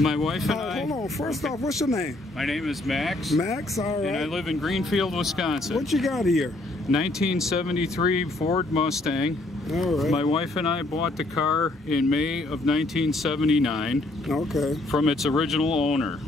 My wife and Oh, I. hold on. First off, what's your name? My name is Max, Max. All and I live in Greenfield, Wisconsin. What you got here? 1973 Ford Mustang. All right. My wife and I bought the car in May of 1979 okay. from its original owner.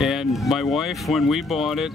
And my wife, when we bought it,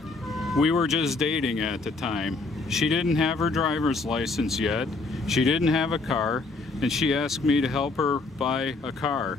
we were just dating at the time. She didn't have her driver's license yet. She didn't have a car, and she asked me to help her buy a car.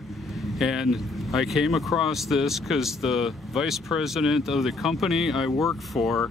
And I came across this because the vice president of the company I work for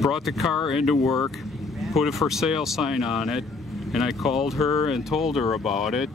brought the car into work, put a for sale sign on it, and I called her and told her about it,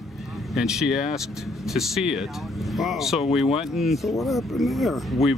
and she asked to see it. Wow. So we went and So what happened there? we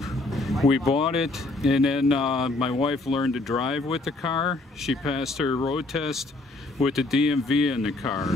we bought it, and then uh, my wife learned to drive with the car. She passed her road test with the DMV in the car.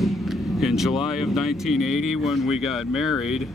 In July of 1980, when we got married,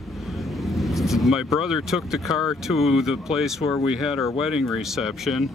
my brother took the car to the place where we had our wedding reception.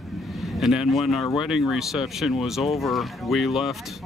And then when our wedding reception was over, we left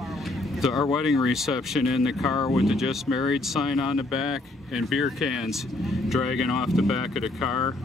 the, our wedding reception in the car with the just married sign on the back and beer cans dragging off the back of the car.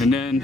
And then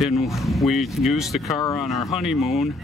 and we used the car on our honeymoon,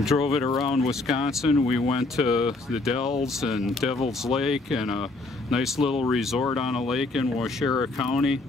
drove it around Wisconsin. We went to the Dells and Devil's Lake and a nice little resort on a lake in Waushara County.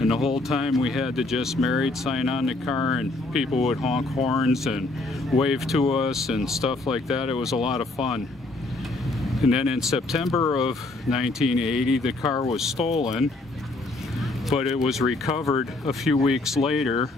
And the whole time we had the just married sign on the car and people would honk horns and wave to us and stuff like that. It was a lot of fun. And then in September of 1980, the car was stolen, but it was recovered a few weeks later.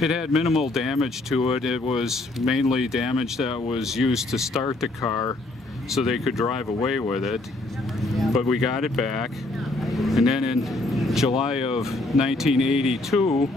It had minimal damage to it. It was mainly damage that was used to start the car so they could drive away with it. But we got it back. And then in July of 1982,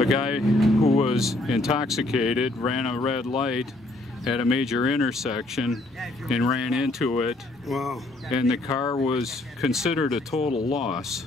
a guy who was intoxicated ran a red light at a major intersection and ran into it Wow. and the car was considered a total loss.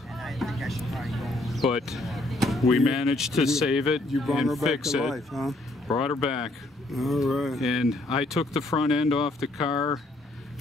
But we managed to save it You brought and her back fix to it. life, huh? Brought her back. All right. And I took the front end off the car,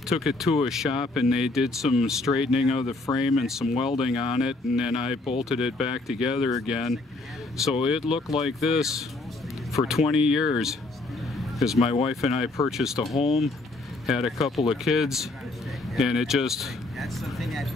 took it to a shop, and they did some straightening of the frame and some welding on it, and then I bolted it back together again. So it looked like this for 20 years. Because my wife and I purchased a home, had a couple of kids, and it just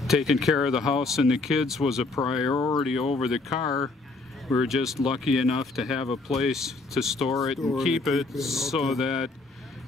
taking care of the house and the kids was a priority over the car. We were just lucky enough to have a place to store it Store and keep it keep it, so that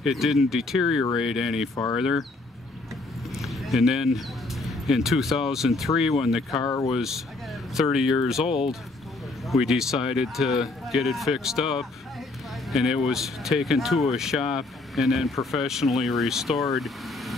it didn't deteriorate any farther. And then in 2003, when the car was 30 years old, we decided to get it fixed up and it was taken to a shop and then professionally restored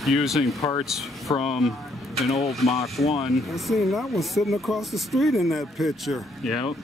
using parts from an old Mach 1 I seen that one sitting across the street in that picture. Yeah.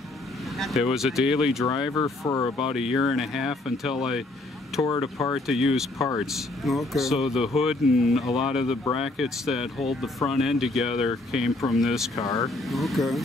It was a daily driver for about a year and a half until I tore it apart to use parts. Okay. So the hood and a lot of the brackets that hold the front end together came from this car. Okay.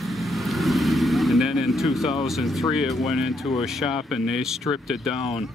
And then in 2003 it went into a shop and they stripped it down.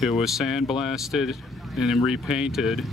It was sandblasted and then repainted.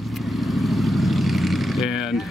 And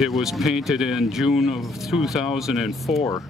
it was painted in June of 2004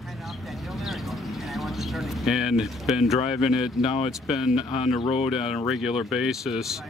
and been driving it. Now it's been on the road on a regular basis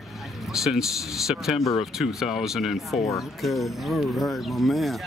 since September of 2004. Okay. All right, my man.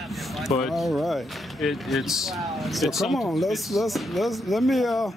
But All right. it, it's, So it's come on, let's let's let's let me uh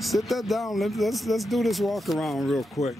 sit that down. Let, let's let's do this walk around real quick.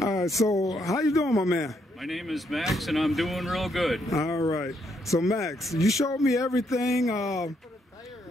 All right. So how you doing, my man? My name is Max and I'm doing real good. All right. So Max, you showed me everything, uh,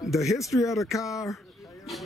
the history of the car,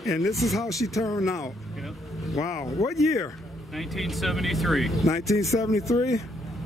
and this is how she turned out. Yep. Wow. What year? 1973. 1973.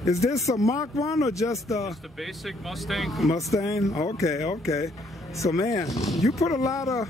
Is this a Mach 1 or just a The basic Mustang. Mustang? Okay, okay. So man, you put a lot of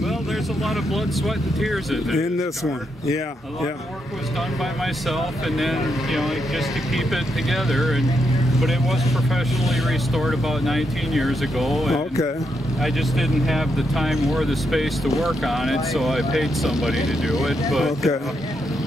Well, there's a lot of blood, sweat, and tears in there. in this one. Yeah, A lot of work was done by myself, and then you know just to keep it together. And but it was professionally restored about 19 years ago. And Okay. I just didn't have the time or the space to work on it, so I paid somebody to do it. But Okay.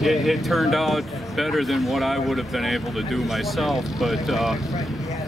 it, it turned out better than what I would have been able to do myself. But uh,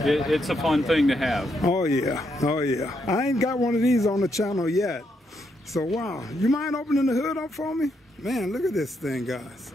it, it's a fun thing to have. Oh yeah, oh yeah. I ain't got one of these on the channel yet. So wow, you mind opening the hood up for me? Man, look at this thing, guys.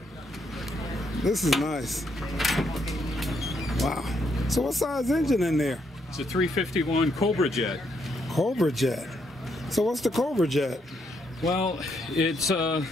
This is nice. Wow. So what size engine in there? It's a 351 Cobra Jet. Cobra Jet. So what's the Cobra Jet? Well, it's uh,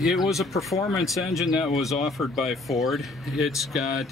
it was a performance engine that was offered by Ford. It's got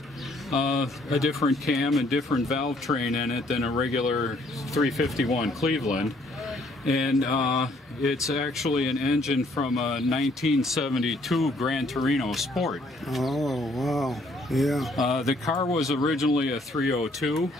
uh, a different cam and different valve train in it than a regular 351 Cleveland. And uh, it's actually an engine from a 1972 Gran Torino Sport. Oh wow, yeah. Uh, the car was originally a 302,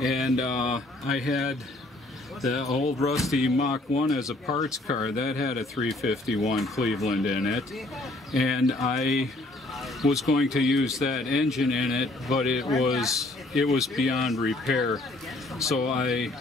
and uh, I had the old rusty Mach 1 as a parts car that had a 351 Cleveland in it, and I was going to use that engine in it, but it was it was beyond repair, so I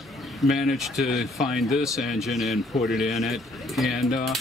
managed to find this engine and put it in it, and uh,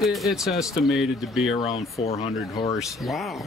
it, it's estimated to be around 400 horse. Wow.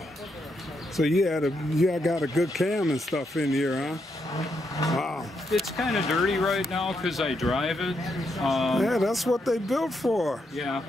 So you had a you got a good cam and stuff in here, huh? Wow. It's kind of dirty right now because I drive it. Um, Yeah, that's what they built for. yeah.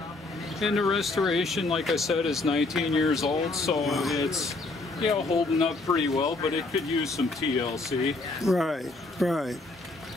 And the restoration, like I said, is 19 years old, so it's you know holding up pretty well, but it could use some TLC. Right, right.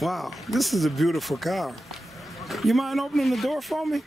Wow, this is a beautiful car. You mind opening the door for me?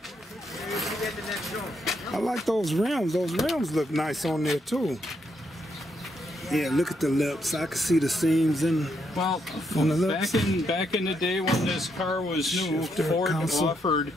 I like those rims. Those rims look nice on there too. Yeah, look at the lips. I can see the seams in. Well, On the back in back in the day when this car was new, Shifter Ford console. offered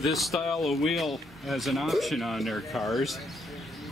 this style of wheel as an option on their cars.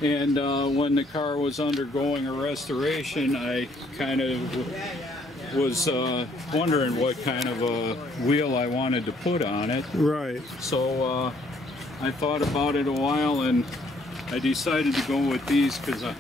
And uh, when the car was undergoing a restoration, I kind of was uh, wondering what kind of a wheel I wanted to put on it. Right. So uh, I thought about it a while and I decided to go with these because I,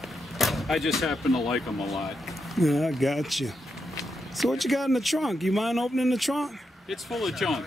I just happen to like them a lot. Yeah, I got you. So what you got in the trunk? You mind opening the trunk? It's full of junk.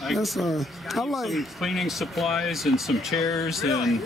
I That's uh, I some like. cleaning supplies and some chairs and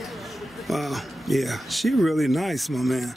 Wow. Yeah, she really nice, my man.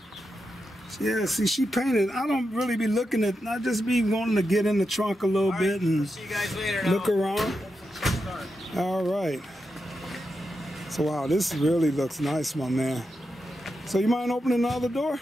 Yeah, see, she painted. I don't really be looking at. I just be wanting to get in the trunk a little bit and See you guys later. now. look around. All right. So wow, this really looks nice, my man. So you mind opening the other door?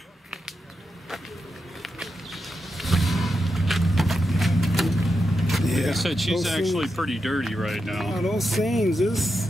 Yeah. I said she's those actually seams- pretty dirty right now. Oh, those seams is.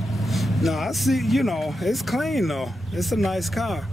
No, I see. You know, it's clean though. It's a nice car.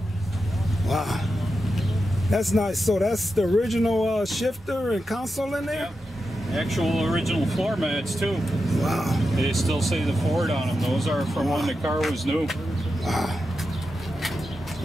Wow. That's nice. So that's the original uh, shifter and console in there. Actual original floor mats too. Wow. They still say the Ford on them. Those are from when the car was new.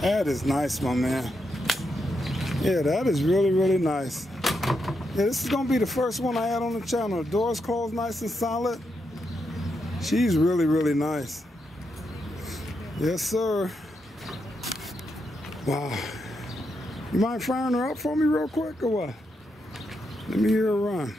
That is nice, my man. Yeah, that is really, really nice. Yeah, this is gonna be the first one I had on the channel. The doors closed nice and solid. She's really, really nice. Yes, sir. Wow. You mind firing her up for me real quick or what? Let me hear her run.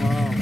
Wow.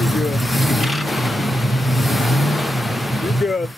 You good. You good.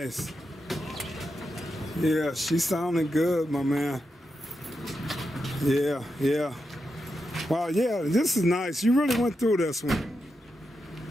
Nice. Yeah, she's sounding good, my man. Yeah, yeah. Wow, yeah, this is nice. You really went through this one.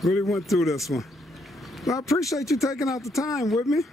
Really went through this one. Well, I appreciate you taking out the time with me.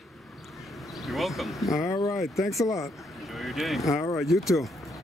You're welcome. All right, thanks a lot. Enjoy your day. All right, you too.